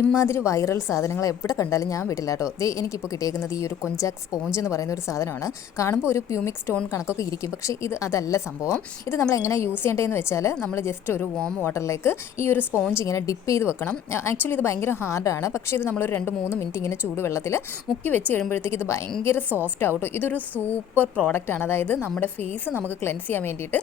ഇമാതിരി വൈറൽ സാധനങ്ങൾ എവിടെ കണ്ടാലും ഞാൻ വിടില്ല കേട്ടോ ദേ എനിക്കിപ്പോൾ കിട്ടിയേക്കുന്നത് ഈ ഒരു കൊഞ്ചാക് സ്പോഞ്ച് എന്ന് പറയുന്ന ഒരു സാധനമാണ്. കാണുമ്പോൾ ഒരു പ്യൂമിക് സ്റ്റോൺ കണക്കൊക്കെ ഇരിക്കും. പക്ഷേ ഇത് അതല്ല സംഭവം. ഇത് നമ്മൾ എങ്ങനെ യൂസ് ചെയ്യേണ്ടതെന്ന് വെച്ചാൽ നമ്മൾ ജസ്റ്റ് ഒരു വാം വാട്ടറിലേക്ക് ഈ ഒരു സ്പോഞ്ച് ഇങ്ങനെ ഡിപ്പ് ചെയ്ത് വെക്കണം. ആക്ച്വലി ഇത് ഭയങ്കര ഹാർഡാണ് പക്ഷേ ഇത് നമ്മളൊരു രണ്ട് മൂന്ന് മിനിറ്റ് ഇങ്ങനെ ചൂടുവെള്ളത്തിൽ മുക്കി വെച്ച് കഴിയുമ്പോഴത്തേക്ക് ഇത് ഭയങ്കര സോഫ്റ്റ് ആവട്ടോ. ഇതൊരു സൂപ്പർ പ്രോഡക്റ്റാണ് അതായത് നമ്മുടെ ഫേസ് നമുക്ക് ക്ലെൻസ് ചെയ്യാൻ വേണ്ടിയിട്ട്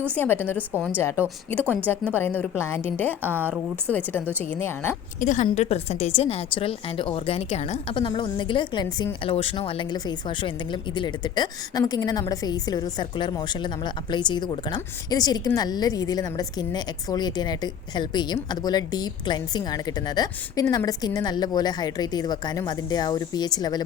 യൂസ് ചെയ്യാൻ പറ്റുന്ന ഒരു സ്പോഞ്ച് ആട്ടോ. ഇത് കൊഞ്ചാക്ക് എന്ന് പറയുന്ന ഒരു പ്ലാന്റിന്റെ റൂട്ട്സ് വെച്ചിട്ട് എന്തോ ചെയ്യുന്നതാണ്. ഇത് hundred percentage natural and organic ആണ്. അപ്പോൾ നമ്മൾ ഒന്നുകിൽ ക്ലെൻസിങ് ലോഷനോ അല്ലെങ്കിൽ ഫേസ് വാഷോ എന്തെങ്കിലും ഇതിലെടുത്തിട്ട് നമുക്കിങ്ങനെ നമ്മുടെ ഫേസിൽ ഒരു സർക്കുലർ മോഷനിൽ നമ്മൾ അപ്ലൈ ചെയ്ത് കൊടുക്കണം. ഇത് ശരിക്കും നല്ല രീതിയിൽ നമ്മുടെ സ്കിന്നെ എക്സ്ഫോളിയേറ്റ് ചെയ്യാനായിട്ട് ഹെൽപ്പ് ചെയ്യും. അതുപോലെ ഡീപ്പ് ക്ലെൻസിങ് ആണ് കിട്ടുന്നത്. പിന്നെ നമ്മുടെ സ്കിന്ന് നല്ലപോലെ ഹൈഡ്രേറ്റ് ചെയ്ത് വെക്കാനും അതിന്റെ ആ ഒരു പി എച്ച് ലെവൽ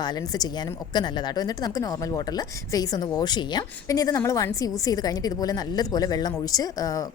ബാലൻസ് ചെയ്യാനും ഒക്കെ നല്ലതാട്ടോ എന്നിട്ട് നമുക്ക് നോർമൽ വാട്ടറിൽ ഫേസ് ഒന്ന് വാഷ് ചെയ്യാം. പിന്നെ ഇത് നമ്മൾ വൺസ് യൂസ് ചെയ്ത് കഴിഞ്ഞിട്ട് ഇതുപോലെ നല്ലതുപോലെ വെള്ളം ഒഴിച്ച്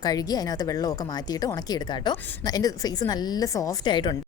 കഴുകി അതിനകത്ത് വെള്ളമൊക്കെ മാറ്റിയിട്ട് ഉണക്കിയെടുക്കാം കേട്ടോ എന്റെ ഫേസ് നല്ല സോഫ്റ്റ് ആയിട്ടുണ്ട്.